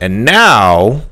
And now...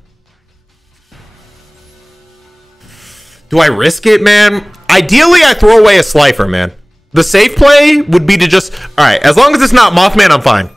Do I risk it, man? Ideally, I throw away a Slifer, man. The safe play would be to just... Alright, as long as it's not Mothman, I'm fine.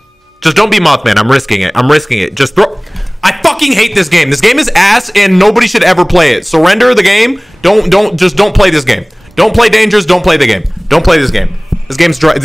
Just don't be Mothman. I'm risking it. I'm risking it. Just throw... I fucking hate this game. This game is ass, and nobody should ever play it. Surrender the game. Don't, don't, just don't play this game. Don't play Dangers. Don't play the game. Don't play this game. This game's dry.